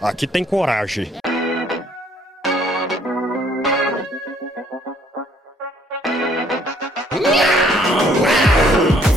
aqui tem coragem.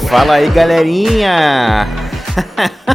Fala aí, galerinha!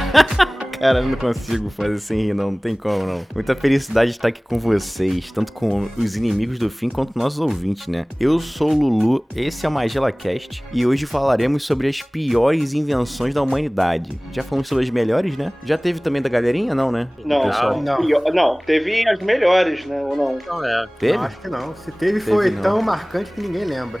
Cara, eu não consigo fazer sem rir, não. Não tem como, não. Muita felicidade de estar aqui com vocês, tanto com os inimigos do fim quanto nossos ouvintes, né? Eu sou o Lulu, esse é o Magela Cast, e hoje falaremos sobre as piores invenções da humanidade. Já falamos sobre as melhores, né? Já teve também da galerinha, não, né? Não, Pessoal. não. não, teve as melhores, né? Ou não? Então é. Teve? Não, acho que não. Se teve, Teve foi não. tão marcante que ninguém lembra.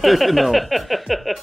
Teve não.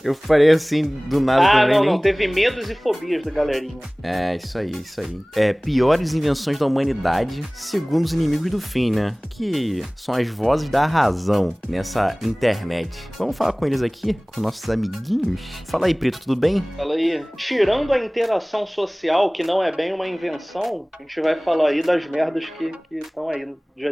Eu falei assim do nada Ah, também. não, nem- não. Teve medos e fobias da galerinha. É, isso aí, isso aí. É, piores invenções da humanidade, segundo os inimigos do fim, né? Que são as vozes da razão nessa internet. Vamos falar com eles aqui, com nossos amiguinhos? Fala aí, Preto, tudo bem? Fala aí. Tirando a interação social, que não é bem uma invenção, a gente vai falar aí das merdas que estão aí no dia a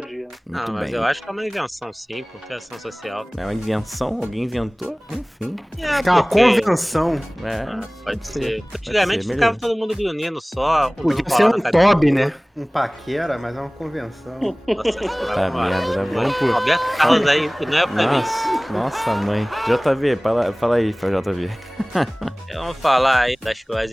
dia. Não, Muito mas bem. eu acho que é uma invenção, sim, por interação social. É uma invenção, alguém inventou, enfim. É, Acho que é uma porque- convenção. É, Ah, pode ser, ser. pode Antigamente ser, ficava todo mundo grunhindo só. Podia ser um cabeça Toby, do né? Um paquera, mas é uma convenção. Nossa, tá merda, né? Vamos pro... Roberto Carlos aí, que não é pra mim. Nossa, mãe. JV, fala, fala aí pra JV. Vamos falar aí das piores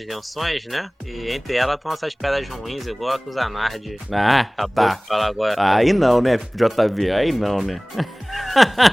invenções, né? E entre elas estão essas pedras ruins, igual a que o Zanardi Ah, acabou tá. de falar agora. Aí não, né, JV? Aí não, né?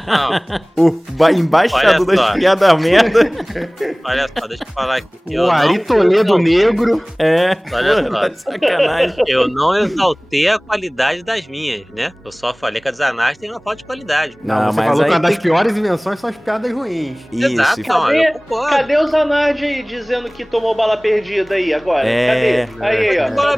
Não, O ba- embaixador das piadas merda. olha só, deixa eu falar aqui. Eu o Ari não- Toledo Negro. É, Olha só. tá de sacanagem. Eu não exaltei a qualidade das minhas, né? Eu só falei que a Zanardi tem uma falta de qualidade. Não, você mas falou que uma das tem- piores invenções são as piadas ruins. Isso, Exato, e- não, Cadê- eu concordo. Cadê o Zanardi aí dizendo que tomou bala perdida aí agora? É, Cadê? Aí, ó. Bola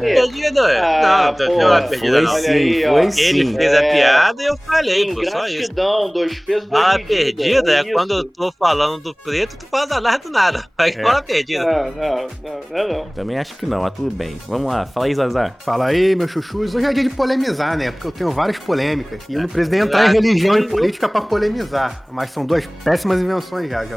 perdida. Ah, não, não bola perdida, não. Sim, aí, foi Ele sim. fez É. a piada e eu falei, pô, só isso. Dois pesos, medidas. perdida é isso. quando eu tô falando do preto, tu fala Zanardi do nada. Mas É. bola perdida. Não, não, não, não, não. Também acho que não, mas tudo bem. Vamos lá, fala aí, Zazar. Fala aí, meus chuchus. Hoje é dia de polemizar, né? Porque eu tenho várias polêmicas. E eu não preciso nem entrar em religião e política pra polemizar. Mas são duas péssimas invenções já, já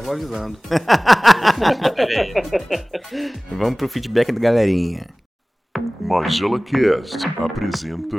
vou avisando. Aí. Vamos pro feedback da galerinha. Magela Cast apresenta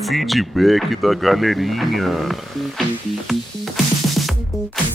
Feedback da Galerinha.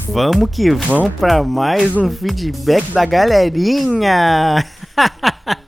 Vamos que vamos pra mais um feedback da galerinha.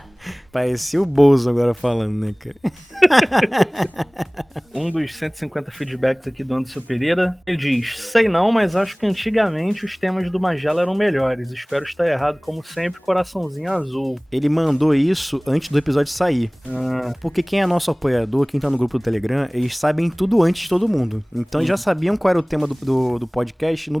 Parecia o Bozo agora falando, né, cara? um dos 150 feedbacks aqui do Anderson Pereira. Ele diz: Sei não, mas acho que antigamente os temas do Magela eram melhores. Espero estar errado, como sempre, coraçãozinho azul. Ele mandou isso antes do episódio sair. Ah, Porque quem é nosso apoiador, quem tá no grupo do Telegram, eles sabem tudo antes de todo mundo. Então eles já sabiam qual era o tema do, do, do podcast no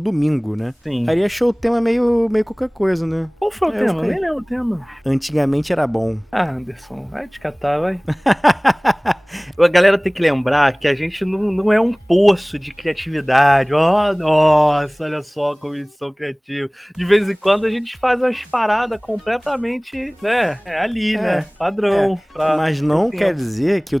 domingo, né? sim. Aí achou o tema meio, meio qualquer coisa, né? Qual foi o É, tema? fiquei- Nem lembro o tema. Antigamente era bom. Ah, Anderson, vai te catar, vai. a galera tem que lembrar que a gente não, não é um poço de criatividade. Oh, nossa, olha só como eles são criativos. De vez em quando a gente faz umas paradas completamente, né? É ali, É, né? Padrão. pra- Mas não quer dizer que,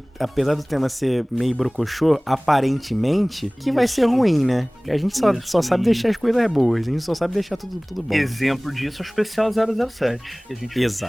apesar do tema ser meio brocochô, aparentemente, que vai Isso. ser ruim, né? A gente só, Isso, só sabe isso. deixar as coisas boas, a gente só sabe deixar tudo, tudo bom. Exemplo disso é o especial 007. Que a gente fez.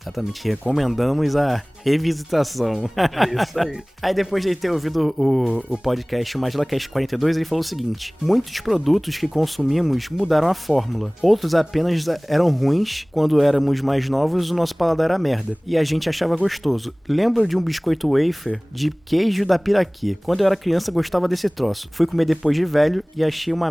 Exatamente. Recomendamos a revisitação. É isso aí. Aí depois de ter ouvido o, o podcast, o MagelaCast 42, ele falou o seguinte: Muitos produtos que consumimos mudaram a fórmula. Outros apenas eram ruins. Quando éramos mais novos, o nosso paladar era merda. E a gente achava gostoso. Lembro de um biscoito wafer de queijo da Piraquê. Quando eu era criança, gostava desse troço. Fui comer depois de velho e achei uma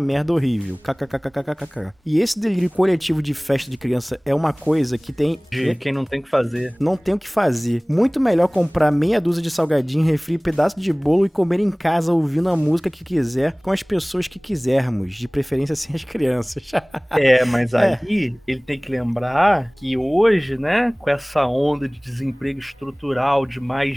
merda horrível. KKKKKKK. E esse delírio coletivo de festa de criança é uma coisa que tem. De quem não tem o que fazer. Não tem o que fazer. Muito melhor comprar meia dúzia de salgadinho, refri, pedaço de bolo e comer em casa ouvindo a música que quiser com as pessoas que quisermos, de preferência sem as crianças. É, mas É. aí ele tem que lembrar que hoje, né, com essa onda de desemprego estrutural de mais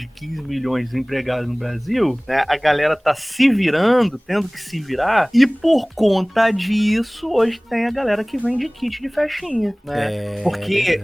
de 15 milhões de desempregados no Brasil, né, a galera tá se virando, tendo que se virar, e por conta disso, hoje tem a galera que vende kit de festinha, né? É Porque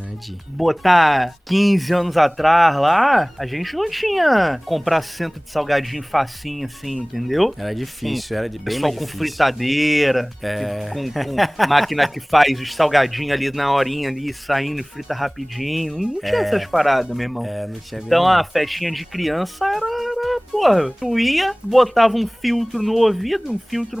botar 15 anos atrás lá, a gente não tinha comprar centro de salgadinho facinho assim, entendeu? Era difícil, era de bem Pessoal mais com difícil. fritadeira, É. com, com máquina que faz os salgadinhos ali na horinha ali, saindo e frita rapidinho. Não tinha essas paradas, meu irmão. É, não tinha Então a festinha de criança era, era, porra, tu ia, botava um filtro no ouvido, um filtro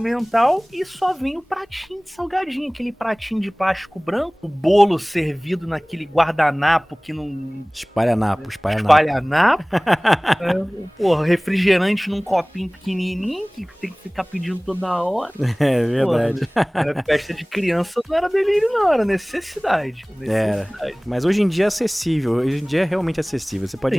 mental, e só vinha o pratinho de salgadinho, aquele pratinho de plástico branco, o bolo servido naquele guardanapo que não Espalhanapo, espalhanapo. espalha napo. é, porra, refrigerante num copinho pequenininho que tem que ficar pedindo toda hora. É verdade. Era festa de criança, não era delírio, não, era necessidade. Era. necessidade. Mas hoje em dia é acessível. Hoje em dia é realmente acessível. Você pode.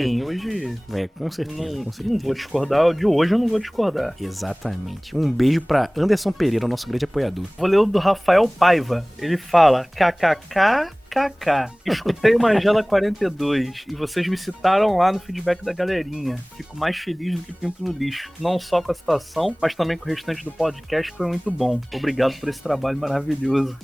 Sim, hoje É, com certeza, não, com não certeza. vou discordar, de hoje eu não vou discordar. Exatamente. Um beijo pra Anderson Pereira, nosso grande apoiador. Vou ler o do Rafael Paiva. Ele fala: KKK. KK. Escutei o Magela 42 e vocês me citaram lá no feedback da galerinha. Fico mais feliz do que pinto no lixo. Não só com a citação, mas também com o restante do podcast, que foi muito bom. Obrigado por esse trabalho maravilhoso.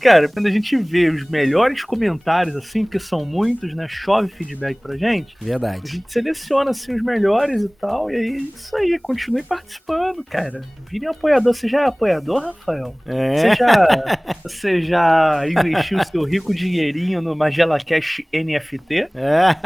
Cara, quando a gente vê os melhores comentários, assim, porque são muitos, né? Chove feedback pra gente. A Verdade. gente seleciona assim os melhores e tal, e aí isso aí, continue participando, cara. Vire um apoiador. Você já é apoiador, Rafael? É. Você já, você já investiu seu rico dinheirinho no Magela Cash NFT? É.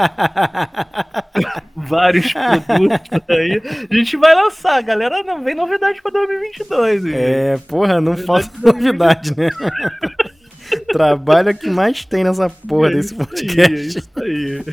Vários produtos aí. A gente vai lançar, galera. Não vem novidade pra 2022. hein? É, porra, não falta novidade, né? Trabalho é que mais tem nessa porra É desse isso aí, é podcast. isso aí.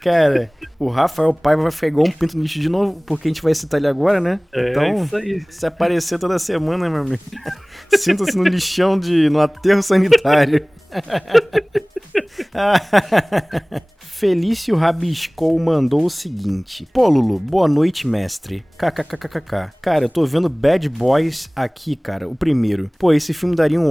Cara, o Rafael Paiva vai pegar um pinto no lixo de novo, porque a gente vai citar ele agora, né? É então, isso aí. se aparecer toda semana, meu amigo, sinta-se no lixão de. no aterro sanitário. Felício Rabiscou mandou o seguinte: Pô, Lulu, boa noite, mestre. KKKKK. Cara, eu tô vendo Bad Boys aqui, cara, o primeiro. Pô, esse filme daria um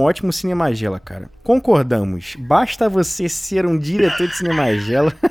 ótimo Cinemagela, cara. Concordamos. Basta você ser um diretor de Cinemagela.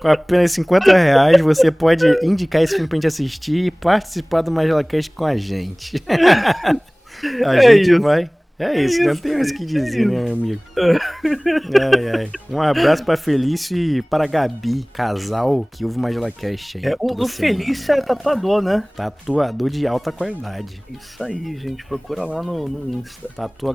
Com apenas 50 reais, você pode indicar esse filme pra gente assistir e participar do MagelaCast com a gente. a É gente isso. vai. É isso, não isso, tem mais o que dizer, é né, meu amigo? ai, ai. Um abraço pra Felício e para Gabi, casal que ouve o MagelaCast aí. É, o. Felício é tatuador, né? Tatuador de alta qualidade. Isso aí, gente. Procura lá no, no Insta. Tatua a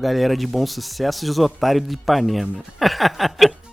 galera de bom sucesso e os otários de Ipanema.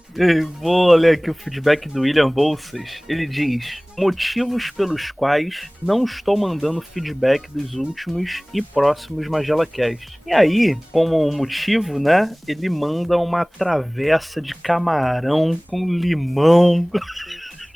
Vou ler aqui o feedback do William Bolsas. Ele diz: Motivos pelos quais não estou mandando feedback dos últimos e próximos Magela Cast. E aí, como motivo, né? Ele manda uma travessa de camarão com limão.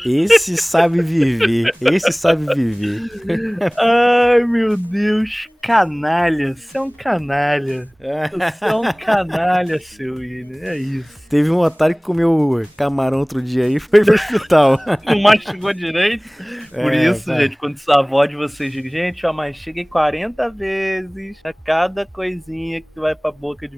Esse sabe viver. Esse sabe viver. Ai, meu Deus, canalha. Você é um canalha. Você é um canalha, seu William. É isso. Teve um otário que comeu camarão outro dia aí e foi pro hospital. Não mastigou direito. Por É, isso, tá. gente, quando a avó de vocês diz, gente, ó, mastiguei 40 vezes a cada coisinha que vai pra boca de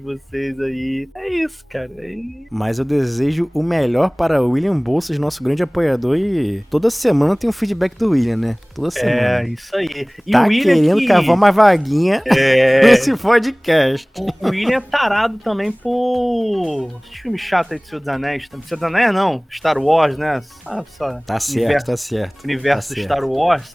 vocês aí. É isso, cara. É isso. Mas eu desejo o melhor para o William Bolsas, nosso grande apoiador. E toda semana tem um feedback do William, né? Toda É, semana. isso aí. E tá o William querendo que- cavar uma vaguinha É, nesse podcast. o William é tarado também por esses filmes chatos aí de Senhor dos Anéis. também. Senhor dos Anéis não, Star Wars, né? Ah, só. Tá certo, Universo- tá certo. universo Tá do certo. Star Wars.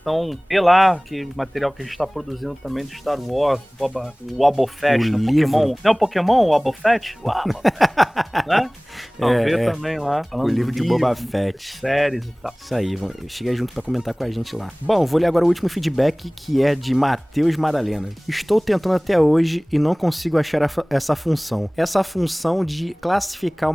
Então, sei lá que material que a gente tá produzindo também do Star Wars, o Boba, o Abofet, O o livro. Pokémon. Não é o Pokémon, o Abofet? O Abofet, né? Então, É, é. também lá. O livro de Boba Fett. Séries e tal. Isso aí, chega junto pra comentar com a gente lá. Bom, vou ler agora o último feedback que é de Matheus Madalena. Estou tentando até hoje e não consigo achar essa função. Essa função de classificar o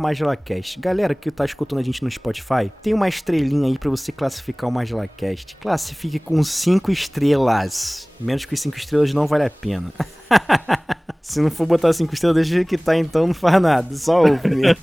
MagelaCast. Galera que tá escutando a gente no Spotify, tem uma estrelinha aí pra você classificar o MagelaCast. Classifique com 5 estrelas. Menos que 5 estrelas não vale a pena. Se não for botar 5 estrelas, deixa que tá então, não faz nada. Só ouve.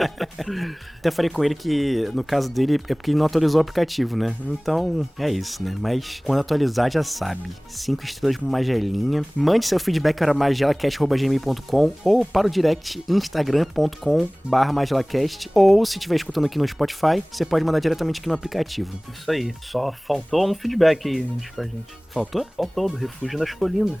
Até falei com ele que, no caso dele, é porque ele não atualizou o aplicativo, né? Então, é isso, né? Mas quando atualizar, já sabe. Cinco estrelas pro Magelinha. Mande seu feedback para magelacast.gmail.com ou para o direct instagram.com barra magelacast ou se estiver escutando aqui no Spotify, você pode mandar diretamente aqui no aplicativo. Isso aí. Só faltou um feedback aí gente, pra gente. Faltou? Faltou, do Refúgio nas Colinas.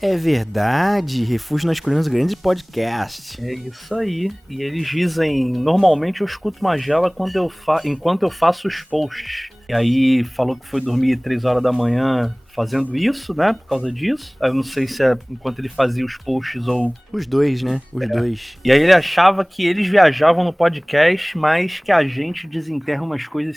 É verdade, Refúgio nas Colinas Grandes Podcast. É isso aí. E eles dizem, normalmente eu escuto Magela quando eu fa enquanto eu faço os posts. E aí falou que foi dormir 3 horas da manhã fazendo isso, né? Por causa disso. Eu não sei se é enquanto ele fazia os posts ou. Os dois, né? Os é. dois. E aí ele achava que eles viajavam no podcast, mas que a gente desenterra umas coisas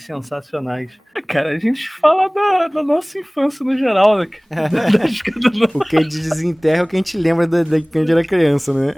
sensacionais. Cara, a gente fala da, da nossa infância no geral, né? É. o que a gente desenterra é o que a gente lembra da, da quando a gente era criança, né?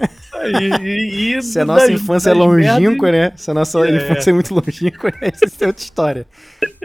E, e, Se a nossa das, infância das é longínqua, merda... né? Se a nossa é. infância é muito longínqua, essa é outra história.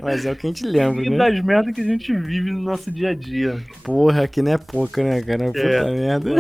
Mas é o que a gente lembra, e né? E das merdas que a gente vive no nosso dia a dia. Porra, que não é pouca, né, cara? Puta é, merda.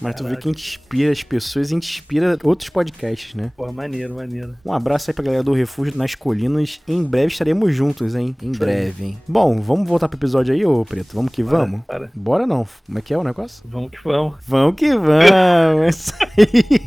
Mas tu vê que a gente inspira as pessoas e inspira outros podcasts, né? Porra, maneiro, maneiro. Um abraço aí pra galera do Refúgio nas Colinas. Em breve estaremos juntos, hein? Em breve, hein? Bom, vamos voltar pro episódio aí, ô Preto? Vamos que vamos? Para. Bora não. Como é que é o negócio? Vamos que vamos. Vamos que vamos. é isso aí.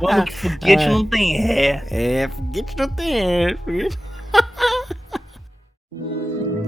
Vamos que foguete Ai. não tem ré. É, foguete não tem ré. Foguete...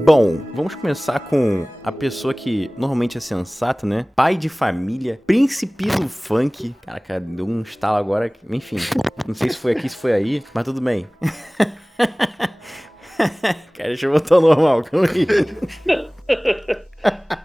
Bom, vamos começar com a pessoa que normalmente é sensata, né? Pai de família, príncipe do funk. Caraca, deu um estalo agora. Enfim, não sei se foi aqui, se foi aí, mas tudo bem. Cara, deixa eu botar normal, calma aí.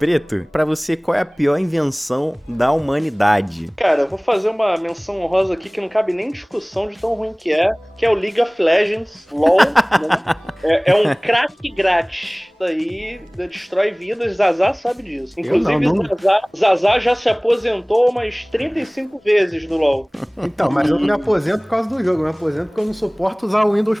Preto, para você, qual é a pior invenção da humanidade? Cara, eu vou fazer uma menção honrosa aqui que não cabe nem discussão de tão ruim que é, que é o League of Legends, LOL, né? é, é, um crack grátis. Daí destrói vidas, Zazá sabe disso. Inclusive, não, não... Zazá, Zazá já se aposentou umas 35 vezes no LOL. Então, mas eu não me aposento por causa do jogo, eu me aposento porque eu não suporto usar o Windows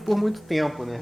por muito tempo, né?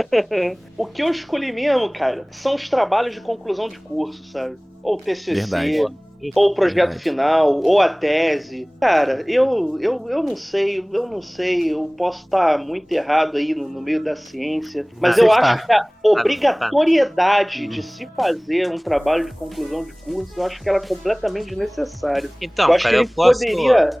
o que eu escolhi mesmo, cara, são os trabalhos de conclusão de curso, sabe? Ou TCC. Verdade ou o projeto final, ou a tese. Cara, eu, eu, eu não sei, eu não sei, eu posso estar muito errado aí no, no meio da ciência, mas eu acho que a obrigatoriedade de se fazer um trabalho de conclusão de curso, eu acho que ela é completamente desnecessária. Então, eu acho cara, que eu posso... poderia.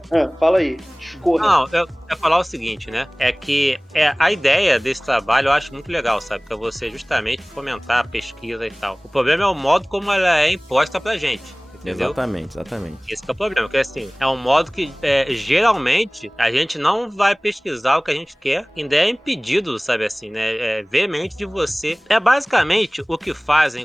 Ah, fala aí, escorra. Não, eu, eu falar o seguinte, né? É que é, a ideia desse trabalho eu acho muito legal, sabe? Que é você justamente fomentar a pesquisa e tal. O problema é o modo como ela é imposta pra gente. Entendeu? Exatamente, exatamente. Esse é o problema, porque assim, é um modo que é, geralmente a gente não vai pesquisar o que a gente quer, ainda é impedido, sabe assim, né? É veemente de você. É basicamente o que fazem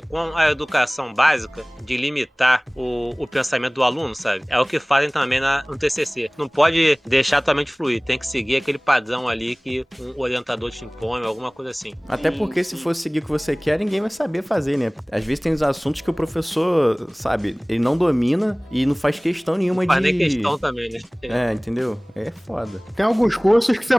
com a educação básica de limitar o, o pensamento do aluno, sabe? É o que fazem também na, no TCC. Não pode deixar tua mente fluir, tem que seguir aquele padrão ali que um orientador te impõe, alguma coisa assim. Até porque se for seguir o que você quer, ninguém vai saber fazer, né? Às vezes tem os assuntos que o professor, sabe, ele não não domina e não faz questão nenhuma faz de. Faz nem questão também, né? É, entendeu? É foda. Tem alguns cursos que você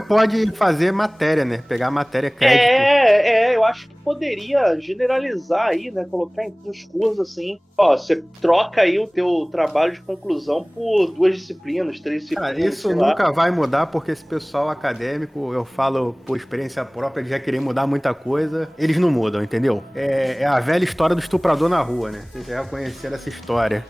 pode fazer matéria, né? Pegar a matéria crédito. É, é, eu acho que poderia generalizar aí, né? Colocar em os cursos assim. Ó, você troca aí o teu trabalho de conclusão por duas disciplinas, três disciplinas. Cara, isso nunca lá. vai mudar, porque esse pessoal acadêmico, eu falo por experiência própria de já querer mudar muita coisa, eles não mudam, entendeu? É, é a velha história do estuprador na rua, né? Vocês já conheceram essa história.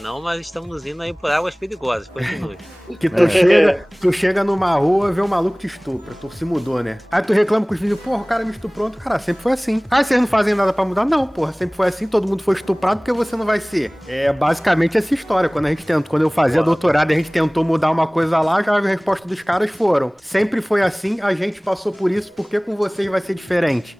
Não, mas estamos indo aí por águas perigosas, continue. que tu, é. chega, tu chega numa rua, vê um maluco te estupra, tu se mudou, né? Aí tu reclama com os vídeos, porra, o cara me estuprou, cara, sempre foi assim. Ah, vocês não fazem nada para mudar? Não, porra, sempre foi assim, todo mundo foi estuprado, porque você não vai ser. É basicamente essa história, quando a gente tentou, quando eu fazia doutorado, a gente tentou mudar uma coisa lá, já a resposta dos caras foram, sempre foi assim, a gente passou por isso, porque com vocês vai ser diferente.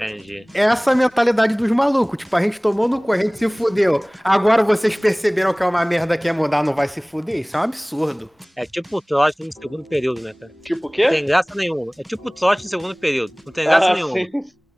Entendi. Essa é a mentalidade dos malucos, tipo, a gente tomou no cu, a gente se fudeu. Agora vocês perceberam perceberam que é uma merda que é mudar, não vai se fuder? Isso é um absurdo. É tipo o trote no segundo período, né, cara? Tipo o quê? Não tem graça nenhuma. É tipo o trote no segundo período. Não tem graça ah, nenhuma. Sim.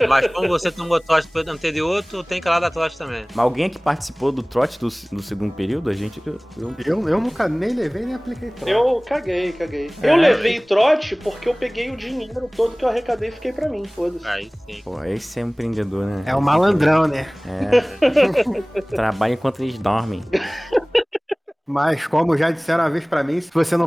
Mas como você tomou trote pro anterior, tu tem que lá da trote também. Mas alguém que participou do trote do, do segundo período, a gente. Eu, eu... eu, eu nunca nem levei nem apliquei trote. Eu caguei, caguei. É. Eu levei trote porque eu peguei o dinheiro todo que eu arrecadei e fiquei pra mim, foda-se. Aí sim. Pô, esse é um empreendedor, né? É um malandrão, né? É. Trabalha enquanto eles dormem. Mas, como já disseram uma vez pra mim, se você não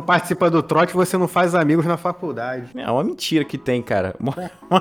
participa do trote, você não faz amigos na faculdade. É uma mentira que tem, cara.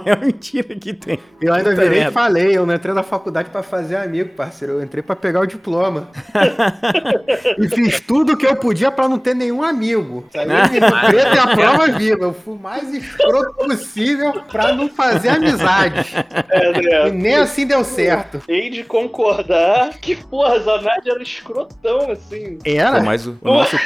É uma mentira que tem. Eu ainda Puta virei e falei, eu não entrei na faculdade pra fazer amigo, parceiro. Eu entrei pra pegar o diploma. e fiz tudo o que eu podia pra não ter nenhum amigo. Sabe? Eu preto e a prova viva. Eu fui o mais escroto possível pra não fazer amizade. É. E nem assim deu certo. Hei de concordar que, porra, Zanardi era escrotão, assim. Pô, Era? mas o, o nosso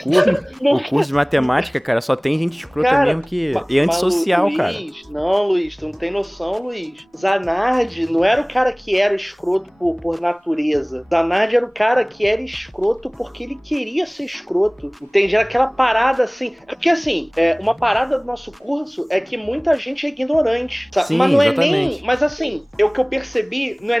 curso, o curso de matemática, cara, só tem gente escrota Cara, mesmo que. E antissocial, Mas, cara. Luiz, Não, Luiz, tu não tem noção, Luiz. Zanardi não era o cara que era escroto por, por natureza. Zanardi era o cara que era escroto porque ele queria ser escroto. Entende? Era aquela parada assim. É porque assim, é, uma parada do nosso curso é que muita gente é ignorante. sabe? Sim, mas não é exatamente. nem. Mas assim, é o que eu percebi, não é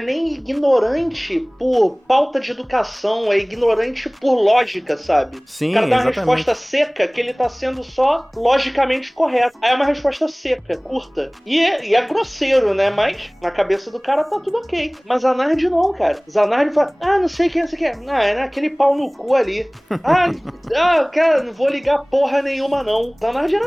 nem ignorante por pauta de educação, é ignorante por lógica, sabe? Sim, O cara dá uma exatamente. resposta seca que ele tá sendo só logicamente correto. Aí é uma resposta seca, curta. E é, e é grosseiro, né? Mas na cabeça do cara tá tudo ok. Mas Zanardi não, cara. Zanardi fala, ah, não sei quem, não sei quem. Ah, é naquele pau no cu ali. Ah, ah, cara, não vou ligar porra nenhuma, não. Zanardi era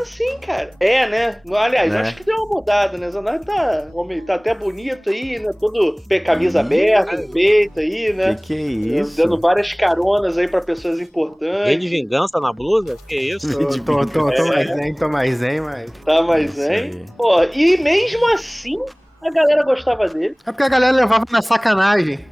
assim, cara. É, né? Aliás, Né? acho que deu uma mudada, né? Zanardi tá, homem, tá até bonito aí, né? Todo pé camisa aberta, peito aí, né? Que que é isso? Dando várias caronas aí pra pessoas importantes. Rei de vingança na blusa? Que isso? Tô, tô, tô, tô mais zen, tô mais zen, mas. Tá mais, aí. Pô, e mesmo assim, a galera gostava dele. É porque a galera levava na sacanagem.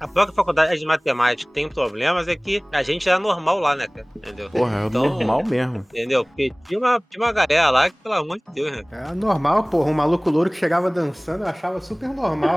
A própria faculdade de matemática tem problemas é que a gente era normal lá, né, cara? Entendeu? Porra, é Então, normal mesmo. Entendeu? Porque tinha uma, tinha uma galera lá que, pelo amor de Deus, né? É normal, porra. Um maluco louro que chegava dançando, eu achava super normal.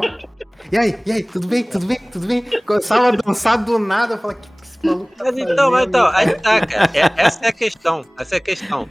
E aí, e aí, tudo bem, tudo bem, tudo bem? Começava a dançar do nada, eu falava, que Mas então, mas então, aí tá, cara. É- essa é a questão. Essa é a questão.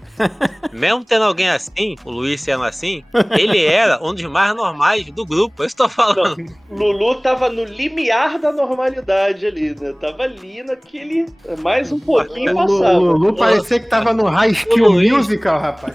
Mesmo tendo alguém assim, o Luiz sendo assim, ele era um dos mais normais do grupo. Eu estou falando. Lulu tava no limiar da normalidade ali, né? Tava ali naquele. Mais um pouquinho O passava. Lu- Lulu parecia que tava no High Skill Luiz. Musical, rapaz.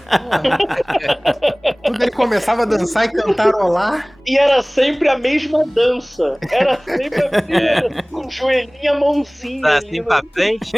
Quando ele começava a dançar e cantarolar, E era sempre a mesma dança. Era sempre a mesma. Com joelhinho e a mãozinha. Tá assim pra frente.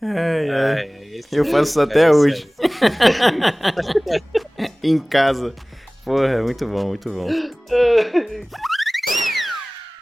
Ai, ai. É, esse- Eu faço isso é até hoje. em casa. Porra, muito bom, muito bom.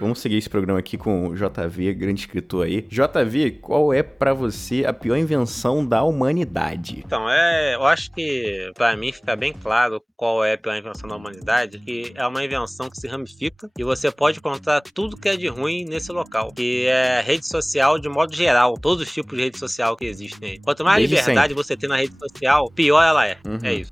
Vamos seguir esse programa aqui com o JV, grande escritor aí. JV, qual é pra você a pior invenção da humanidade? Então, é, eu acho que pra mim fica bem claro qual é a pior invenção da humanidade, que é uma invenção que se ramifica e você pode encontrar tudo que é de ruim nesse local, que é rede social de modo geral, todos os tipos de rede social que existem aí. Quanto mais Desde liberdade você tem na rede social, pior ela é. Uhum. É isso.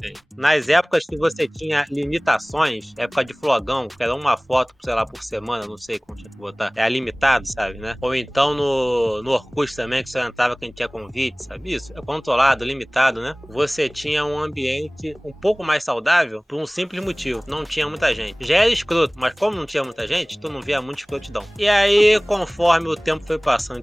isso. Nas épocas que você tinha limitações, época de flogão, que era uma foto, sei lá, por semana, não sei como tinha que botar, é limitado, sabe, né? Ou então no, no Orkut também, que só entrava quem tinha convite, sabe isso? É controlado, limitado, né? Você tinha um ambiente um pouco mais saudável por um simples motivo, não tinha muita gente. Já era escroto, mas como não tinha muita gente, tu não via muita escrotidão. E aí, conforme o tempo foi passando e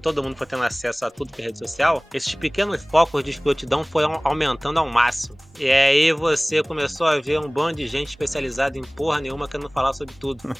todo mundo foi tendo acesso a tudo que é rede social, esses pequenos focos de escrotidão foram aumentando ao máximo. E aí você começou a ver um bando de gente especializada em porra nenhuma querendo falar sobre tudo.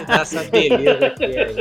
E dessa beleza.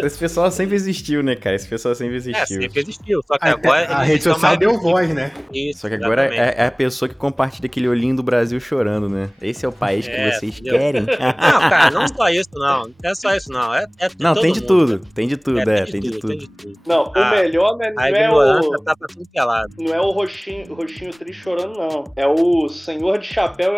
Esse pessoal sempre existiu, né, cara? Esse pessoal sempre É, existiu. sempre existiu. Só que a, agora. a eles rede social deu voz, né? Isso, Só que agora é, é a pessoa que compartilha aquele olhinho do Brasil chorando, né? Esse é o país que É, vocês entendeu? querem. Não, cara, não só isso, não. Não é só isso, não. É, é Não, todo tem de mundo. tudo. Tem de tudo, é, tem de tudo, tudo. tem de tudo. Não, o Ah, melhor não é, A não é o. tá pra tudo que é lado. Não é o roxinho, roxinho triste chorando, não. É o senhor de chapéu e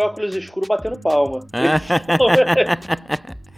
óculos escuros batendo palma.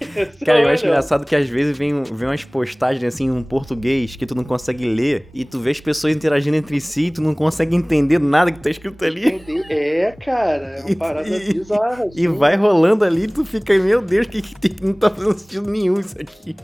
Esse Cara, é eu acho engraçado que às vezes vem, vem umas postagens assim em um português que tu não consegue ler e tu vê as pessoas interagindo entre si e tu não consegue entender nada que tá escrito ali. É, cara, é uma E- parada e- bizarra. E assim. vai rolando ali e tu fica, meu Deus, que, que tem- não tá fazendo sentido nenhum isso aqui.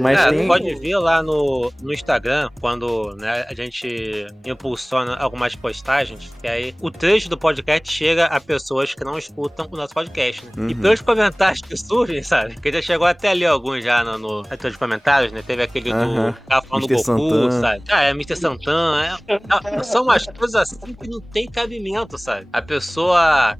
Mas É, tem. pode ver lá no, no Instagram, quando né, a gente impulsiona algumas postagens, que aí o trecho do podcast chega a pessoas que não escutam o nosso podcast, né? Uhum. E pelos comentários que surgem, sabe? Que já chegou até ali alguns já no, no leitor de comentários, né? Teve aquele Aham. do cara falando do Mr. Goku, Santana. sabe? Ah, é Mr. Santana. É, é- são umas coisas assim que não tem cabimento, sabe? A pessoa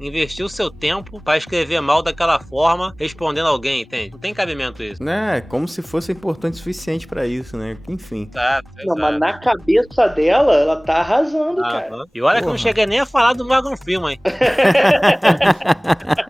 investiu seu tempo pra escrever mal daquela forma, respondendo alguém, entende? Não tem cabimento isso. Né, como se fosse importante o suficiente pra isso, né? Enfim. Exato, Não, mas na cabeça dela, ela tá arrasando, cara. Aham. E olha que eu não cheguei nem a falar do Morgan Freeman, hein?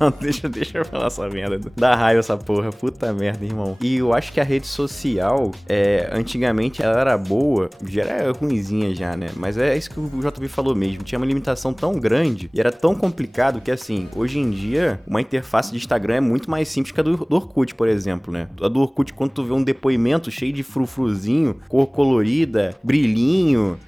não, deixa, deixa eu falar essa merda. Dá raiva essa porra. Puta merda, irmão. E eu acho que a rede social, é, antigamente ela era boa, já era ruinzinha já, né? Mas é isso que o JB falou mesmo. Tinha uma limitação tão grande e era tão complicado que, assim, hoje em dia, uma interface de Instagram é muito mais simples que a do, do Orkut, por exemplo, né? A do Orkut, quando tu vê um depoimento cheio de frufruzinho, cor colorida, brilhinho,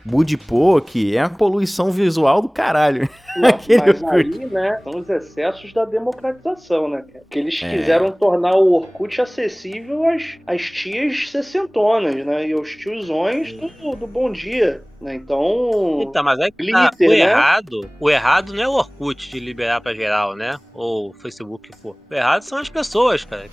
budipoke, é uma poluição visual do caralho. Não, mas Orkut. aí, né, são os excessos da democratização, né, cara? Que eles É. quiseram tornar o Orkut acessível às, às tias sessentonas, né? E aos tiozões do, do Bom Dia, né? Então... Então, mas é que tá, Glitter, o né? errado, o errado não é o Orkut de liberar pra geral, né? Ou o Facebook que for. O errado são as pessoas, cara,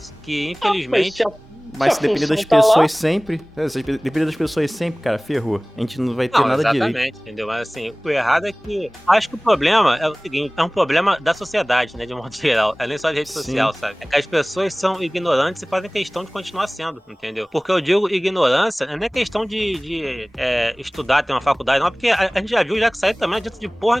que infelizmente Mas se a- Mas se depender das tá lá- pessoas sempre, é, se depender das pessoas sempre, cara, ferrou. A gente não vai ter Não, nada direito. exatamente, entendeu? Mas assim, o errado é que. Acho que o problema é o seguinte: é um problema da sociedade, né? De modo geral. É nem só de rede Sim. social, sabe? É que as pessoas são ignorantes e fazem questão de continuar sendo, entendeu? Porque eu digo ignorância, não é questão de, de, é, estudar, ter uma faculdade, não, porque a, a gente já viu já que sair também não adianta de porra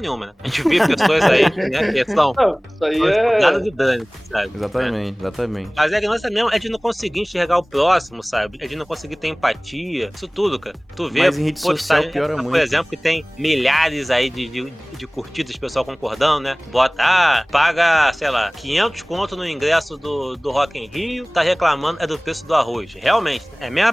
nenhuma, né? A gente vê pessoas aí, né? Que são. Não, isso aí Nada é... de dano, sabe? Exatamente, exatamente. Mas a ignorância mesmo é de não conseguir enxergar o próximo, sabe? É de não conseguir ter empatia. Isso tudo, cara. Tu vê Mas em rede social postagem, piora por muito. exemplo, que tem milhares aí de, de, de curtidas, pessoal concordando, né? Bota, ah, paga, sei lá, 500 conto no ingresso do, do Rock in Rio, tá reclamando é do preço do arroz. Realmente, é a mesma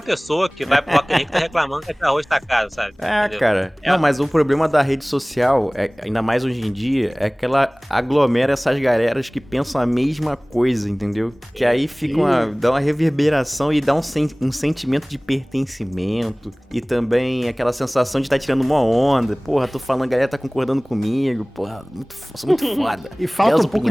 pessoa que vai pro Rock in Rio que tá reclamando que o arroz tá caro, sabe? É, Entendeu? cara. É. Não, mas o problema da rede social, é, ainda mais hoje em dia, é que ela aglomera essas galeras que pensam a mesma coisa, entendeu? Que aí fica uma, dá uma reverberação e dá um, sen- um sentimento de pertencimento e também aquela sensação de estar tirando uma onda. Porra, tô falando, a galera tá concordando comigo. Porra, muito, sou muito foda. E falta Belas um pouco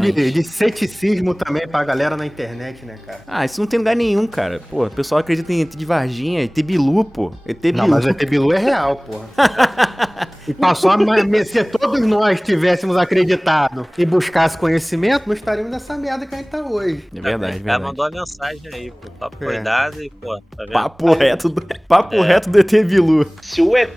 de, de ceticismo também pra galera na internet, né, cara? Ah, isso não tem lugar nenhum, cara. Pô, o pessoal acredita em ET de Varginha, ET Bilu, pô. ET Bilu. Não, mas ET Bilu é real, porra. e passou a me- se todos nós tivéssemos acreditado e buscasse conhecimento, não estaríamos nessa merda que a gente tá hoje. É verdade, é cara verdade. mandou a mensagem aí, pô. Papo É. foi dado e, pô, tá vendo? Papo reto do, papo É. reto do ET Bilu. Se o ET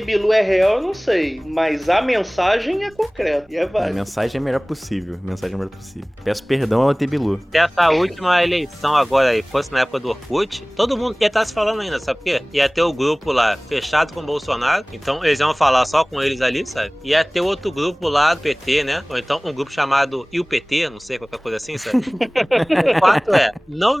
Bilu é real, eu não sei. Mas a mensagem é concreta. E é A válida. mensagem é a melhor possível. A mensagem é a melhor possível. Peço perdão ao ET Bilu. Se essa última eleição agora aí fosse na época do Orkut, todo mundo ia estar se falando ainda, sabe por quê? Ia ter o grupo lá fechado com o Bolsonaro, então eles iam falar só com eles ali, sabe? Ia ter outro grupo lá do PT, né? Ou então um grupo chamado E o PT, não sei, qualquer coisa assim, sabe? o fato é, não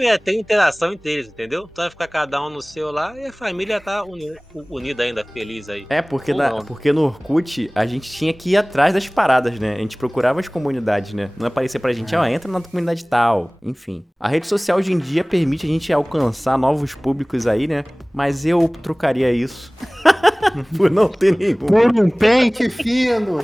ia ter interação entre eles, entendeu? Então ia ficar cada um no seu lá e a família ia estar uni- unida ainda, feliz aí. É, porque, Ou na- não. porque no Orkut a gente tinha que ir atrás das paradas, né? A gente procurava as comunidades, né? Não aparecia pra gente, ó, entra na comunidade tal. Enfim. A rede social hoje em dia permite a gente alcançar novos públicos aí, né? Mas eu trocaria isso por não ter nenhum. Por um pente fino.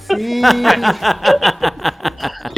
Sim.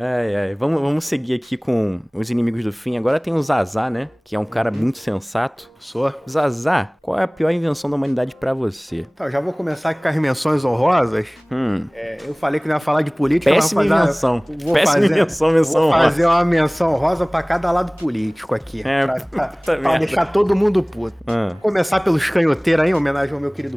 Ai, ai. Vamos, vamos seguir aqui com os inimigos do fim. Agora tem o Zazá, né? Que é um cara muito sensato. Sou. Zazá, qual é a pior invenção da humanidade pra você? Então, já vou começar aqui com as menções honrosas. Hum. É, eu falei que não ia falar de política. Péssima vou fazer- invenção. Vou Péssima fazer, invenção, menção Vou honrosa. fazer uma menção rosa pra cada lado político aqui. É, pra, pra- pra deixar todo mundo puto. Ah. Começar pelos canhoteiros aí, em homenagem ao meu querido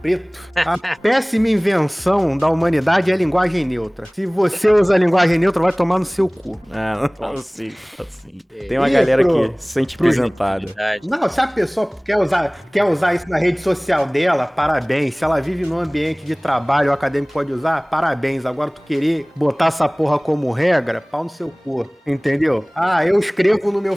Preto. A péssima invenção da humanidade é a linguagem neutra. Se você usa a linguagem neutra, vai tomar no seu cu. Ah, não assim, assim. Tem uma E galera pro- que se sente. Verdade. Não, se a pessoa quer usar, quer usar isso na rede social dela, parabéns. Se ela vive num ambiente de trabalho, o acadêmico pode usar, parabéns. Agora tu querer botar essa porra como regra, pau no seu cu. Entendeu? Ah, eu escrevo no meu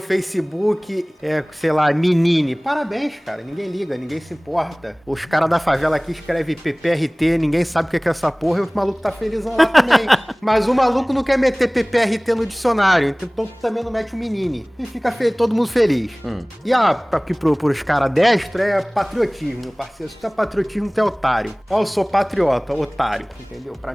Facebook, é, sei lá, menine. Parabéns, cara. Ninguém liga, ninguém se importa. Os caras da favela aqui escrevem PPRT, ninguém sabe o que é é essa porra e os malucos tá felizão lá também. Mas o maluco não quer meter PPRT no dicionário, então tu também não mete o menine. E fica fe- todo mundo feliz. Hum. E a, aqui pro, pros caras destros é patriotismo, meu parceiro. Se tu é patriotismo, tu é otário. Ó, eu sou patriota, otário, entendeu? Pra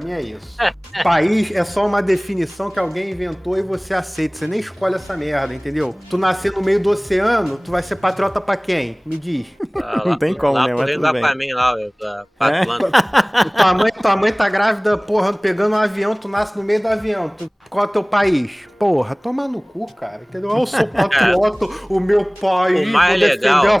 mim é isso. País é só uma definição que alguém inventou e você aceita. Você nem escolhe essa merda, entendeu? Tu nascer no meio do oceano, tu vai ser patriota pra quem? Me diz. Lá- Não tem como, lá né? Mas tudo do bem. Aquaman lá, velho, Pato É? Tua, mãe, tua mãe tá grávida, porra, pegando um avião, tu nasce no meio do avião. Tu, o teu país? Porra, toma no cu, cara. Entendeu? Eu sou patriota, o meu país, O mais vou defender legal- a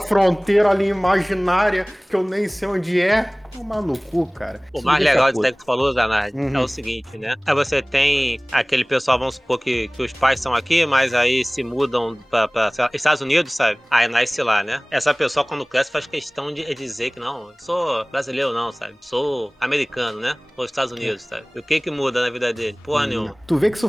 fronteira ali imaginária, que eu nem sei onde é. Tomar no cu, cara. O Isso mais legal disso que tu falou, Zanardi, Uhum. é o seguinte, né? Aí você tem aquele pessoal, vamos supor que, que os pais são aqui, mas aí se mudam pra, pra lá, Estados Unidos, sabe? Aí nasce lá, né? Essa pessoa, quando cresce, faz questão de dizer que não, sou brasileiro, não, sabe? Sou americano, né? Ou Estados Unidos, sabe? E o que que muda na vida dele? Porra nenhuma. Tu vê que isso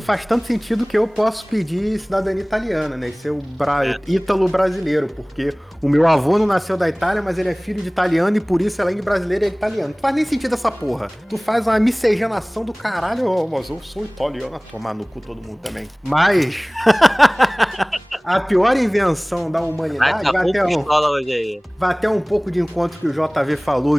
faz tanto sentido que eu posso pedir cidadania italiana, né? E ser o bra... É. ítalo brasileiro, porque o meu avô não nasceu da Itália, mas ele é filho de italiano e por isso, além de brasileiro, é italiano. Não faz nem sentido essa porra. Tu faz uma miscigenação do caralho, mas eu sou italiano, a tomar no cu todo mundo também. Mas. A pior invenção da humanidade tá vai com até, um, pistola hoje aí. vai até um pouco de encontro que o JV falou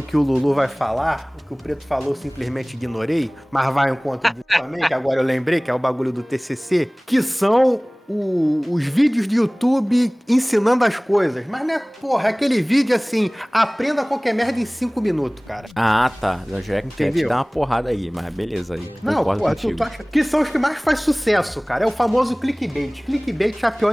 e que o Lulu vai falar. O que o Preto falou, eu simplesmente ignorei. Mas vai ao encontro disso também, que agora eu lembrei, que é o bagulho do TCC. Que são o- os vídeos de YouTube ensinando as coisas. Mas não é, porra, é aquele vídeo assim, aprenda qualquer merda em 5 minutos, cara. Ah, tá. Eu já quer te dar uma porrada aí, mas beleza aí. Não, porra, tu, tu acha que são os que mais faz sucesso, cara. É o famoso clickbait. Clickbait é a pior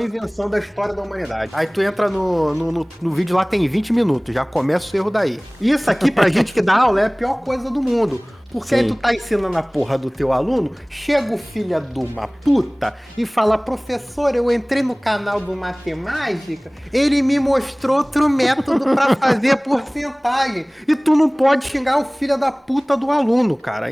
invenção da história da humanidade. Aí tu entra no, no, no, no vídeo lá, tem 20 minutos, já começa o erro daí. Isso aqui, pra gente que dá aula, é a pior coisa do mundo. Porque aí Sim. tu tá ensinando a porra do teu aluno, chega o filho de uma puta e fala, professor, eu entrei no canal do Matemática, ele me mostrou outro método pra fazer porcentagem. E tu não pode xingar o filho da puta do aluno, cara.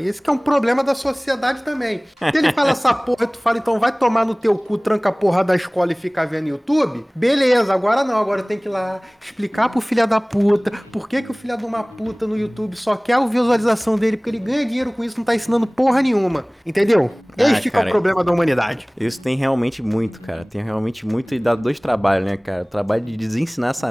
Esse que é um problema da sociedade também. Se ele fala essa porra, tu fala, então vai tomar no teu cu, tranca a porra da escola e fica vendo YouTube, beleza, agora não, agora tem que ir lá explicar pro filho da puta por que, que o filho de uma puta no YouTube só quer a visualização dele, porque ele ganha dinheiro com isso, não tá ensinando porra nenhuma. Entendeu? Ah, este que é o cara. problema da humanidade. Isso tem realmente muito, cara. Tem realmente muito e dá dois trabalhos, né, cara? O trabalho de desensinar essa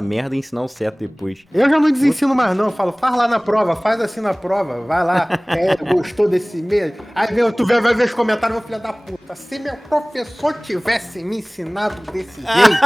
merda e ensinar o certo depois. Eu já não desensino mais, não. Eu falo, faz lá na prova, faz assim na prova, vai lá. É, gostou desse mês? Aí vem, tu vê, vai ver os comentários, meu filho da puta. Se meu professor tivesse me ensinado desse jeito.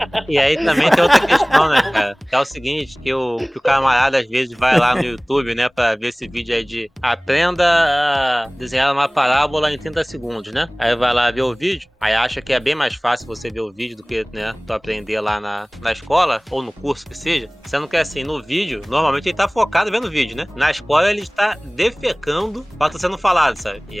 E aí também tem outra questão, né, cara? Que é o seguinte, que o, que o camarada às vezes vai lá no YouTube, né, pra ver esse vídeo aí de aprenda a desenhar uma parábola em 30 segundos, né? Aí vai lá ver o vídeo, aí acha que é bem mais fácil você ver o vídeo do que, né, tu aprender lá na, na escola, ou no curso que seja. Sendo que assim, no vídeo, normalmente ele tá focado vendo o vídeo, né? Na escola ele está defecando pra tá sendo falado, sabe? E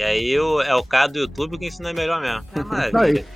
aí é o cara do YouTube que ensina melhor mesmo.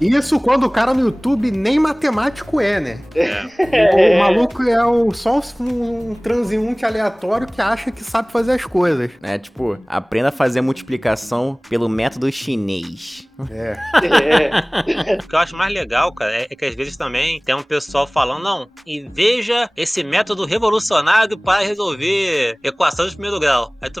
Isso quando o cara no YouTube nem matemático é, né? É. O maluco é um, só um, um transeunte aleatório que acha que sabe fazer as coisas. É tipo, aprenda a fazer multiplicação pelo método chinês. É. É. O que eu acho mais legal, cara, é, é que às vezes também tem um pessoal falando, não, e veja esse método revolucionário para resolver equação de primeiro grau. Aí tu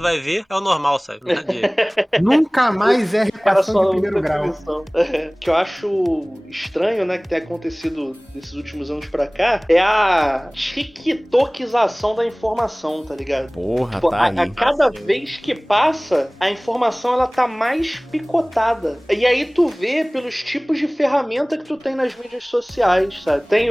vai ver, é o normal, sabe? De- Nunca mais é equação de primeiro grau. que eu acho estranho, né, que tem acontecido nesses últimos anos pra cá, é a tiktokização da informação, tá ligado? Porra, Pô, tá a, aí. a cada vez que passa, a informação ela tá mais picotada. E aí tu vê pelos tipos de ferramenta que tu tem nas mídias sociais, sabe? Tem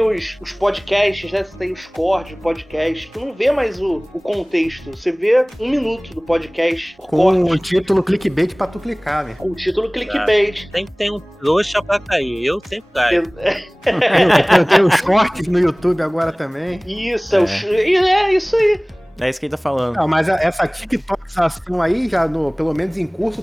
os, os podcasts, né? Você tem os cortes de podcast. Tu não vê mais o, o contexto. Você vê um minuto do podcast Com o corte, título clickbait pra tu clicar, né? com o título clickbait. Tem que ter um trouxa pra cair. Eu sempre caio. Eu tenho os cortes no YouTube agora também. Isso, é, o ch- e é isso aí. É isso que ele tá falando. Não, mas a- essa TikTokização aí, já no, pelo menos em curso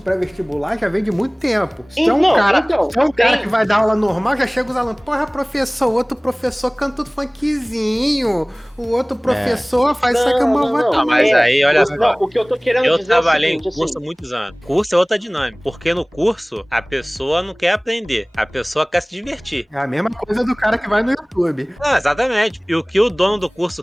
pré-vestibular, já vem de muito tempo. Se tu é um, Não, cara, então, se é um cara tem- que vai dar aula normal, já chega os alunos, porra, professor, o outro professor canta o funkzinho, o outro professor faz isso aqui, Não, uma não, não. Não, mas É, aí, olha o- só. não, o que eu tô querendo Eu dizer é o trabalhei seguinte, em curso há assim, muitos anos. Curso é outra dinâmica. Porque no curso, a pessoa não quer aprender. A pessoa quer se divertir. É a mesma coisa do cara que vai no YouTube. Ah, exatamente. E o que o dono do curso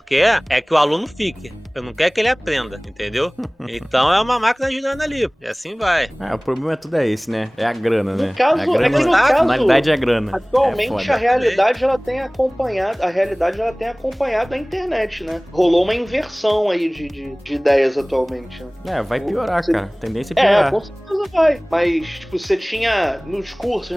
quer é que o aluno fique. Não quer que ele aprenda, entendeu? Então é uma máquina ajudando ali. E assim vai. É, o problema é tudo é esse, né? É a grana, né? No caso, é a grana, é que no na caso, finalidade é a grana. Atualmente é a realidade ela tem acompanhado, a realidade ela tem acompanhado a internet, né? Rolou uma inversão aí de, de, de ideias atualmente. Né? É, vai piorar, Você- cara. A tendência é piorar. É, com certeza vai. Mas, tipo, você tinha nos cursos,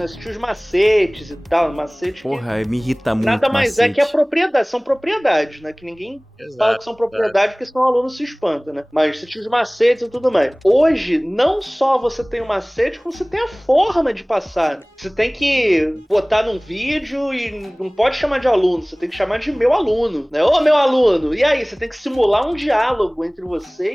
né? Você tinha os macetes e tal, macetes que Porra, me irrita muito. nada mais é que a macete. propriedade, são propriedades, né? Que ninguém fala que são propriedades porque senão o aluno se espanta, né? Mas você tinha os macetes e tudo mais. Hoje, não só você tem o macete, como você tem a forma de passar. Você tem que botar num vídeo e não pode chamar de aluno, você tem que chamar de meu aluno, né? Ô, meu aluno! E aí, você tem que simular um diálogo entre você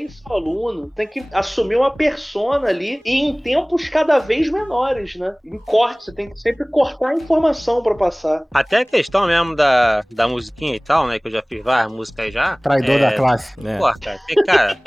e seu aluno. Tem que assumir uma persona ali e em tempos cada vez menores, né? Em corte, você tem que sempre cortar a informação pra passar. Até a questão mesmo da, da musiquinha e tal, né? Que eu já fiz várias músicas aí já. Traidor é, da classe. É. Pô, cara, porque, cara,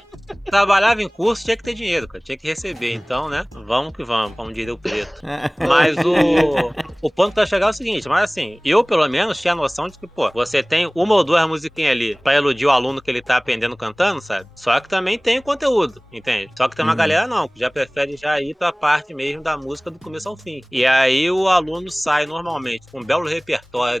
trabalhava em curso, tinha que ter dinheiro, cara, tinha que receber. Então, né, vamos que vamos, como diria o preto. Mas o, o ponto pra chegar é o seguinte, mas assim, eu pelo menos tinha a noção de que, pô, você tem uma ou duas musiquinhas ali pra iludir o aluno que ele tá aprendendo cantando, sabe? Só que também tem conteúdo, entende? Só que tem uma Uhum. galera não, que já prefere já ir pra parte mesmo da música do começo ao fim. E aí o aluno sai normalmente com um belo repertório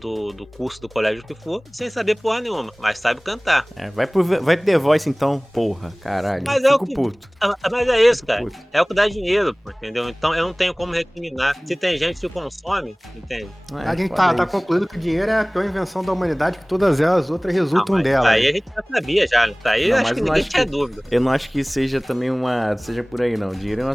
do, do curso do colégio que for, sem saber porra nenhuma, mas sabe cantar. É, vai, pro, vai pro The Voice então, porra. Caralho. Mas é o Fico que- puto. Ah, Mas é isso, cara. Puto. É o que dá dinheiro, pô, entendeu? Então eu não tenho como recriminar. Se tem gente que consome, entende? É, a gente tá, tá concluindo que o dinheiro é a pior invenção da humanidade, que todas as outras Ah, resultam mas dela. Isso aí a gente já sabia já. Isso aí Não, acho que ninguém acho tinha que- dúvida. Eu não acho que seja também uma. seja por aí, não. Dinheiro é uma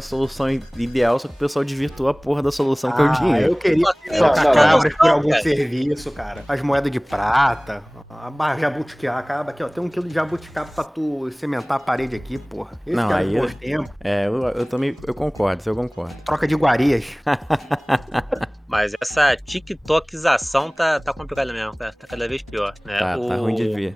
solução ideal, só que o pessoal desvirtua a porra da solução que é o Ah, dinheiro. eu queria Não, trocar não, cabras não, por algum cara. serviço, cara. As moedas de prata, a barra jabuticaba aqui, ó. Tem um quilo de jabuticaba pra tu cimentar a parede aqui, porra. Esse Não, é aí tempos. É, eu, eu também. Eu concordo, eu concordo. Troca de iguarias. Mas essa TikTokização tá, tá complicada mesmo, tá, tá cada vez pior. Né? Tá, tá ruim de ver.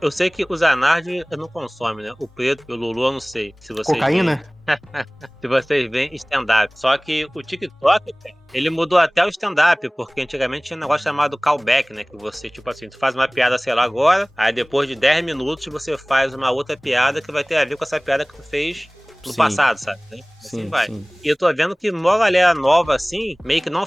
Eu sei que o Zanardi eu não consome, né? O Preto e o Lulu eu não sei. Se vocês Cocaína? veem- se vocês veem stand-up. Só que o TikTok, cara, ele mudou até o stand-up, porque antigamente tinha um negócio chamado callback, né? Que você, tipo assim, tu faz uma piada, sei lá, agora, aí depois de 10 minutos você faz uma outra piada que vai ter a ver com essa piada que tu fez no Sim. passado, sabe? Assim Sim, vai. sim. E eu tô vendo que uma galera nova, assim, meio que não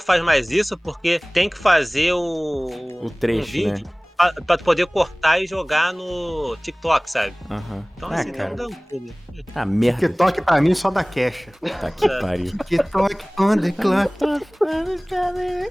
faz mais isso porque tem que fazer o. O trecho, um vídeo né? tu poder cortar e jogar no TikTok, sabe? Aham. Então, ah, assim, cara. não dá um pulo. Ah, merda. TikTok pra mim só dá cash. Tá que pariu. TikTok on the clock.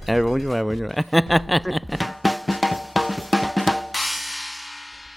É bom demais, bom demais.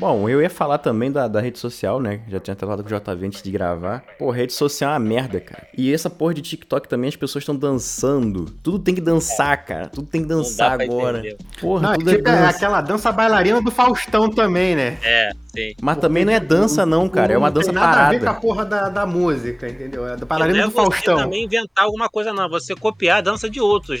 Bom, eu ia falar também da, da rede social, né? Já tinha até falado com o JV antes de gravar. Pô, rede social é uma merda, cara. E essa porra de TikTok também, as pessoas estão dançando. Tudo tem que dançar, cara. Tudo tem que Não dançar agora. entender. Porra, Não, tudo tipo, é é aquela dança bailarina do Faustão também, né? É, sim. Mas também não é dança, não, cara. É uma dança tem nada a ver com a parada. porra da, da música, entendeu? É do Não bailarina é do você Faustão. também inventar alguma coisa, não. Você copiar a dança de outros,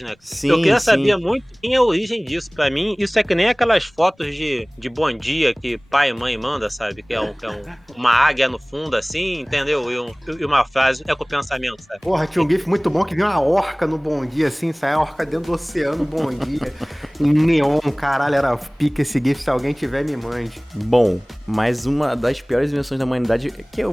né? Sim, eu queria sim. saber muito quem é a origem disso. Pra mim, isso é que nem aquelas fotos de, de bom dia que pai e mãe manda, sabe? Que é, um, que é um- uma águia no fundo, assim, entendeu? E, um- e uma frase é com o pensamento, sabe? Porra, tinha um gif muito bom que vinha uma orca no Bom Dia, assim, saia a orca dentro do oceano, Bom Dia, em neon, caralho, era pica esse gif, se alguém tiver, me mande. Bom, mas uma das piores invenções da humanidade, que eu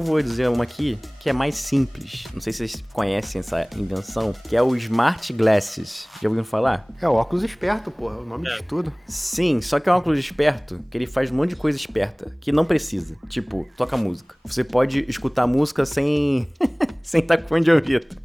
vou dizer uma aqui, que é mais simples. Não sei se vocês conhecem essa invenção, que é o Smart Glasses. Já ouviram falar? É o óculos esperto, porra, é o nome É. de tudo. Sim, só que é um óculos esperto, que ele faz um monte de coisa esperta, que não precisa. Tipo, toca música. Você pode escutar música sem sem estar com fone de ouvido.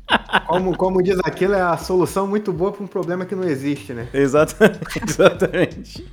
Como, como diz aquilo, é a solução muito boa pra um problema que não existe, né? Exatamente, exatamente.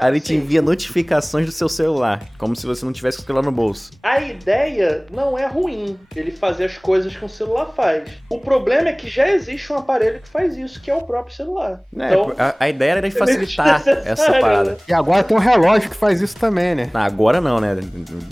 Aí ele te envia notificações do seu celular, como se você não tivesse com o celular no bolso. A ideia não é ruim, ele fazer as coisas que um celular faz. O problema é que já existe um aparelho que faz isso, que é o próprio celular. É, então, a, a ideia era de facilitar desnecessário, essa parada. E agora tem um relógio que faz isso também, né? Não, agora não, né?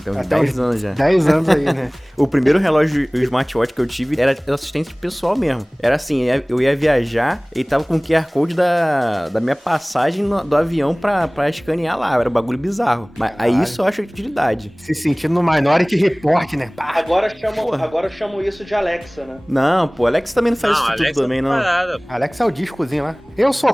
Tem uns Até 10 uns anos já. 10 anos aí, né? O primeiro relógio o smartwatch que eu tive era assistente pessoal mesmo. Era assim, eu ia viajar e tava com o QR Code da, da minha passagem no- do avião pra, pra escanear lá, era um bagulho bizarro. Mas aí Caralho. isso eu acho utilidade. Se sentindo no Minority Report, né? Pá. Agora chamam, agora chamam isso de Alexa, né? Não, pô, Alex também não faz isso Alexa tudo também, é não. parada. Alex é o discozinho lá. Eu sou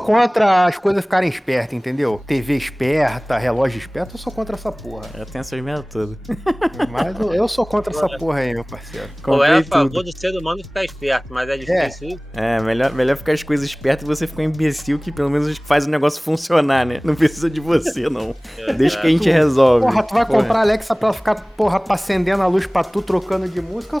contra as coisas ficarem espertas, entendeu? TV esperta, relógio esperto, eu sou contra essa porra. Eu tenho essas merda todas. Mas eu, eu sou contra essa porra aí, meu parceiro. Ou é a favor tudo. do ser humano ficar esperto, mas é difícil isso. É, melhor, melhor ficar as coisas espertas e você ficar um imbecil que pelo menos faz o negócio funcionar, né? Não precisa de você, não. Deixa que a gente resolve. Porra, tu vai Porra. comprar a Alexa pra ficar, porra, pra acendendo a luz pra tu, trocando de música? Eu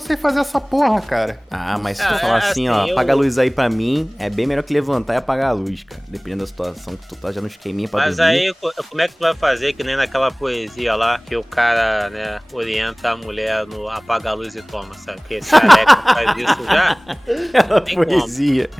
sei fazer essa porra, cara. Ah, mas se Ah, tu falar é, assim, assim, ó, eu- apaga a luz aí pra mim, é bem melhor que levantar e apagar a luz, cara. Dependendo da situação que tu tá já no esqueminha pra Mas dormir. aí, co- como é que tu vai fazer que nem naquela poesia lá, que o cara, né, orienta a mulher no apaga a luz e toma, sabe? Porque se a Alexa faz isso já, Aquela como. poesia.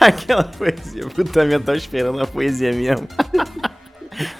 Aquela poesia. Puta merda, tava esperando a poesia mesmo.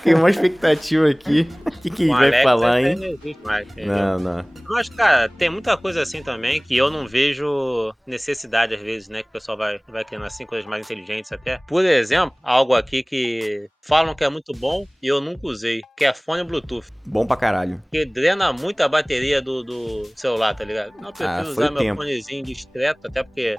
Tem uma expectativa aqui. O que, que vai Alexa falar, hein? não existe mais? Não, não. Mas, cara, tem muita coisa assim também que eu não vejo necessidade, às vezes, né? Que o pessoal vai, vai criando assim, coisas mais inteligentes até. Por exemplo, algo aqui que falam que é muito bom e eu nunca usei, que é fone Bluetooth. Bom pra caralho. Que drena muito a bateria do, do celular, tá ligado? Não, eu prefiro Ah, usar meu tempo. fonezinho discreto, até porque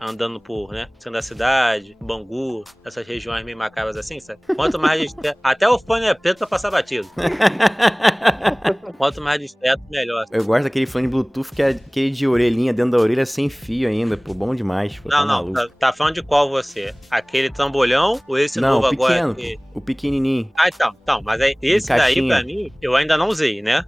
andando por, né, centro da cidade, Bangu, essas regiões meio macabras assim, sabe? Quanto mais discreto. Até o fone é preto pra passar batido. Quanto mais discreto, melhor. Eu gosto daquele fone Bluetooth que é aquele de orelhinha dentro da orelha sem fio ainda, pô. Bom demais. Pô, tá Não, não, maluco. tá, tá falando de qual você? Aquele trambolhão ou esse Não, novo o pequeno. agora? que- O pequenininho. Ah, então, então, mas aí, esse daí pra mim, eu ainda não usei, né?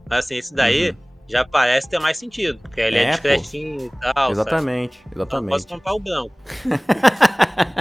Mas assim, esse daí já parece ter mais sentido, porque ele é. É, discretinho e tal. sabe? exatamente, Então, eu exatamente. posso comprar o branco.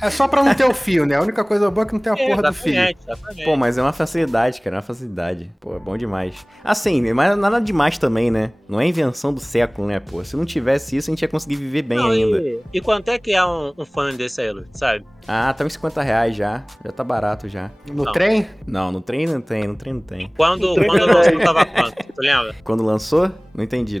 É só pra não ter o fio, né? A única coisa boa é que não tem a porra do fio. exatamente, exatamente. Pô, mas é uma facilidade, cara, é uma facilidade. Pô, é bom demais. Assim, mas nada demais também, né? Não é invenção do século, né, pô? Se não tivesse isso, a gente ia conseguir viver bem Não, ainda. E, e quanto é que é um, um fone desse aí, Lu, sabe? Ah, tá uns 50 reais já. Já tá barato já. No Não. trem? Não, no trem não tem, no trem não tem. Quando, quando na lançou, tava quanto? Tu lembra? Quando lançou? Não entendi,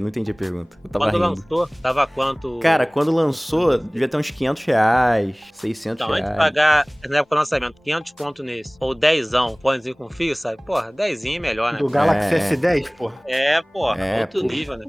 não entendi a pergunta. Eu tava Quando rindo. lançou, tava quanto? Cara, quando lançou, devia ter uns 500 reais, 600 Então, antes de reais. pagar, na época do lançamento, 500 conto nesse, ou 10, fonezinho com fio, sabe? Porra, 10 é melhor, né? Do Galaxy É. S10, porra. É, porra, É, outro pô. nível, né?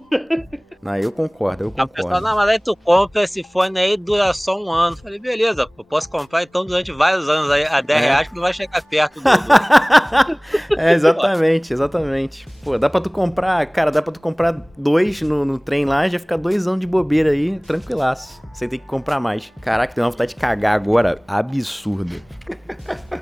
Não, eu concordo, eu A pessoa, concordo. não, mas aí tu compra esse fone aí dura só um ano. Falei, beleza, pô, posso comprar então durante vários anos aí, a 10 É. reais que não vai chegar perto do. do- É, exatamente, exatamente. Pô, dá pra tu comprar, cara, dá pra tu comprar dois no, no trem lá, já ficar dois anos de bobeira aí, tranquilaço. Sem ter que comprar mais. Caraca, tem uma vontade de cagar agora, absurda.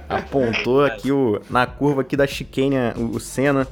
Apontou aqui o, na curva aqui da chicane o, o Senna.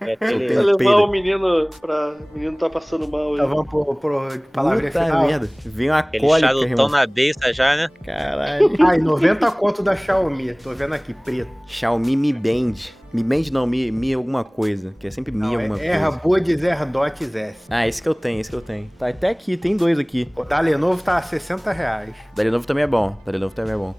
é aquele- Vai levar peido. o menino pra. O menino tá passando mal aí. Então vamos pro, pro palavrinha Puta final. merda. Vem uma Aquele cólica, charutão irmão. na beça já, né? Caralho. Ai, 90 conto da Xiaomi. Tô vendo aqui, preto. Xiaomi Mi Band. Mi Band não, Mi, Mi alguma coisa. Que é sempre Mi Não, alguma é Erra coisa. Buds AirDots S. Ah, esse que eu tenho, esse que eu tenho. Tá até aqui, tem dois aqui. O da Lenovo tá a 60 reais. Da Lenovo também é bom. Da Lenovo também é bom.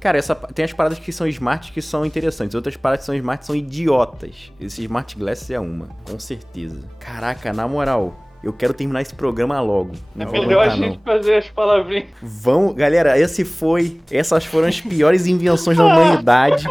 Cara, essa, tem as paradas que são smart que são interessantes. Outras paradas que são smart são idiotas. Esse Smart Glass é uma, com certeza. Caraca, na moral, eu quero terminar esse programa logo. Não É melhor a aguentar, gente fazer as palavrinhas. Vão, galera, esse foi. Essas foram as piores invenções da humanidade.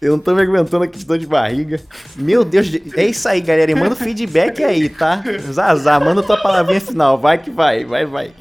Eu não tô me aguentando aqui de dor de barriga. Meu Deus, é isso aí, galera. E manda o feedback aí, tá? Zazá, manda tua palavrinha final. Vai que vai, vai, vai.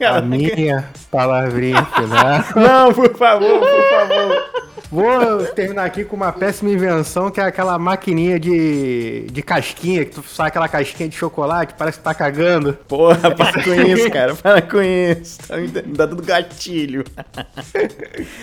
A minha palavrinha final. Não, por favor, por favor. Vou terminar aqui com uma péssima invenção, que é aquela maquininha de, de casquinha, que tu sai aquela casquinha de chocolate, parece que tá cagando. Porra, para com isso, cara. Para com isso. Tá me dando- dá tudo gatilho.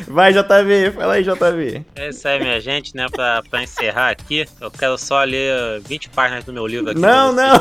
Vai, JV. Fala aí, JV. É isso aí, minha gente, né? Pra, pra encerrar aqui, eu quero só ler 20 páginas do meu livro aqui. Não, não.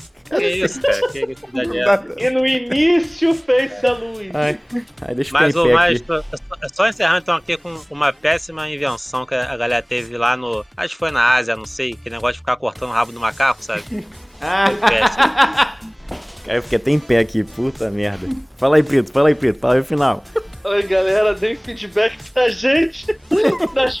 Que isso, cara? Que é essa? E no início fez a luz. Ai, ai, deixa eu Mas, o mais, é só- é só encerrando então aqui com uma péssima invenção que a galera teve lá no. Acho que foi na Ásia, não sei, que negócio de ficar cortando o rabo do macaco, sabe? Ah, Foi péssimo. cara, eu fiquei até em pé aqui. Puta merda. Fala aí, Preto. Fala aí, Preto. Fala aí o final. Oi, galera, deem feedback pra gente das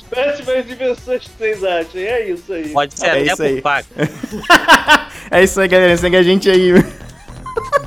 péssimas invenções que vocês acham. É isso aí. Pode ser É até isso aí. É isso aí, galera. Segue a gente aí.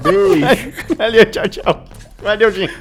Beijo. Valeu, tchau, tchau. Valeu, gente.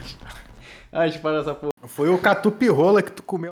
Ai, parar essa porra. Foi o catupirola que tu comeu.